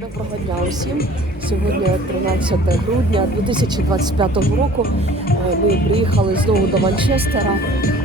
Доброго дня усім. Сьогодні 13 грудня 2025 року. Е, Ми приїхали знову до Манчестера.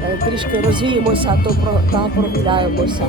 Е, Трішки розвіємося та прогуляємося.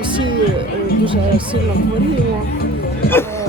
Усі е, дуже сильно хворіємо.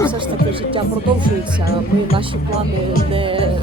Все ж таки життя продовжується. Ми наші плани не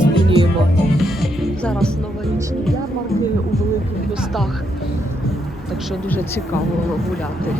змінюємо. Зараз новорічні ярмарки у великих містах, так що дуже цікаво гуляти.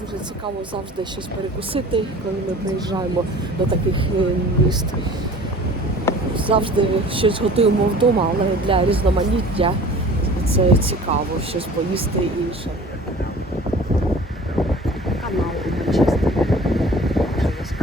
Дуже цікаво завжди щось перекусити, коли ми приїжджаємо до таких е, міст. Завжди щось готуємо вдома, але для різноманіття це цікаво, щось поїсти інше. Канал Манчестері. Дуже.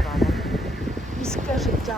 Міське життя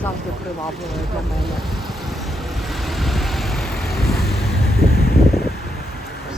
завжди привабливе для мене.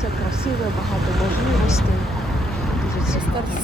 Все красиве, багато можливостей.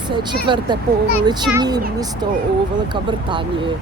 Це четверте по величині місто у Великобританії.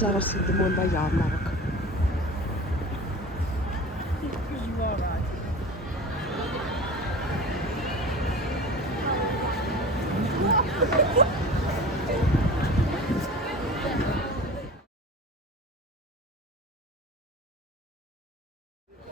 Зараз йдемо на ярмарок.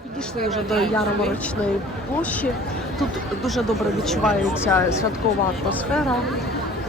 Підійшли вже до ярмарочної площі. Тут дуже добре відчувається святкова атмосфера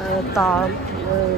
е, та е,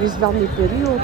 різдвяний період.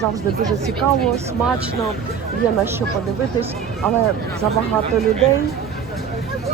Завжди дуже цікаво, смачно, є на що подивитись, але забагато людей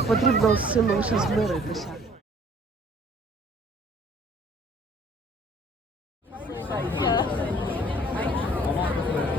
потрібно з цим лише змиритися.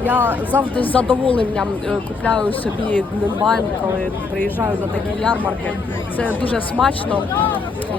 Я завжди з задоволенням е, купляю собі глінвайн, коли приїжджаю на такі ярмарки. Це дуже смачно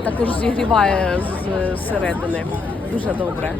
і також зігріває з середини. Дуже добре.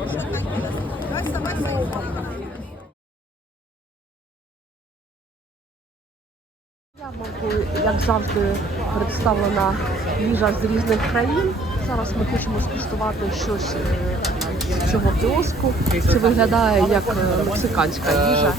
Ярмарку, як завжди, представлена їжа з різних країн. Зараз ми хочемо скуштувати щось е, з цього кіоску. Це виглядає як е, мексиканська їжа.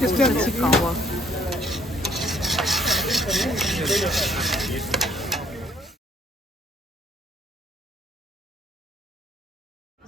Дуже цікаво.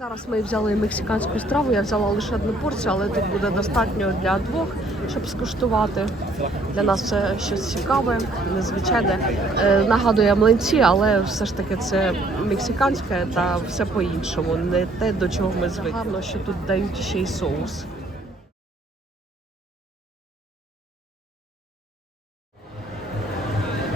Зараз ми взяли мексиканську страву. Я взяла лише одну порцію, але тут буде достатньо для двох, щоб скуштувати. Для нас це щось цікаве, незвичайне. Е, нагадує млинці, але все ж таки це мексиканське та все по-іншому. Не те, до чого ми звикли. Гарно, що тут дають ще й соус.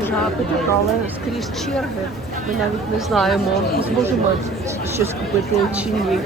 Дуже але скрізь черги. Ми навіть не знаємо, зможемо щось купити чи ні.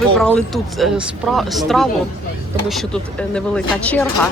Вибрали тут е, спра- страву, тому що тут е, невелика черга.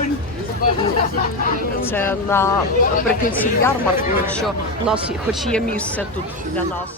Це наприкінці ярмарку, якщо у нас хоч є місце тут для нас.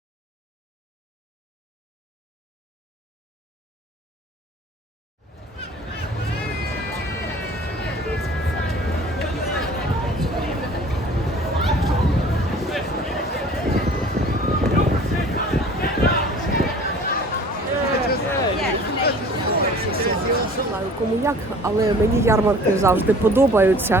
Не знаю кому як, але мені ярмарки завжди подобаються.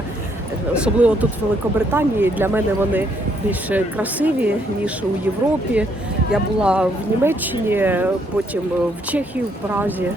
Особливо тут в Великобританії. Для мене вони більш красиві, ніж у Європі. Я була в Німеччині, потім в Чехії, в Празі.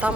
Там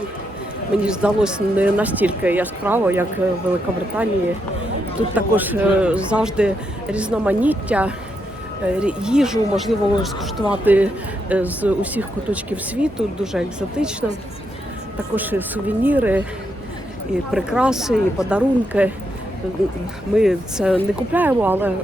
мені здалося не настільки яскраво, як в Великобританії. Тут також е, завжди різноманіття е, їжу, можливо скуштувати е, з усіх куточків світу, дуже екзотично. Також і сувеніри, і прикраси, і подарунки. Ми це не купляємо, але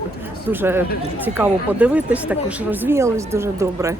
дуже цікаво подивитись, також розвіялись дуже добре.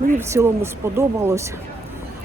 Мені в цілому сподобалось.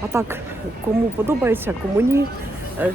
А так, кому подобається, кому ні. Е,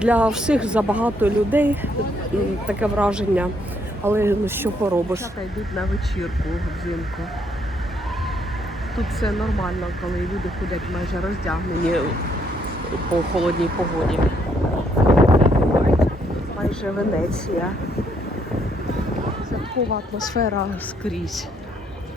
Для всіх забагато людей таке враження. Але ну що поробиш? йдуть на вечірку взимку. Тут все нормально, коли люди ходять майже роздягнені по холодній погоді. Майже Венеція. Святкова атмосфера скрізь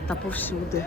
та повсюди.